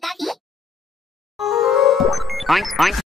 は。いはい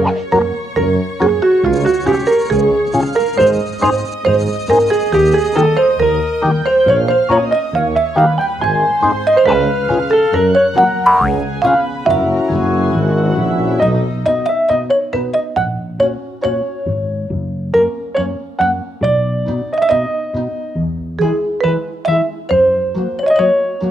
What?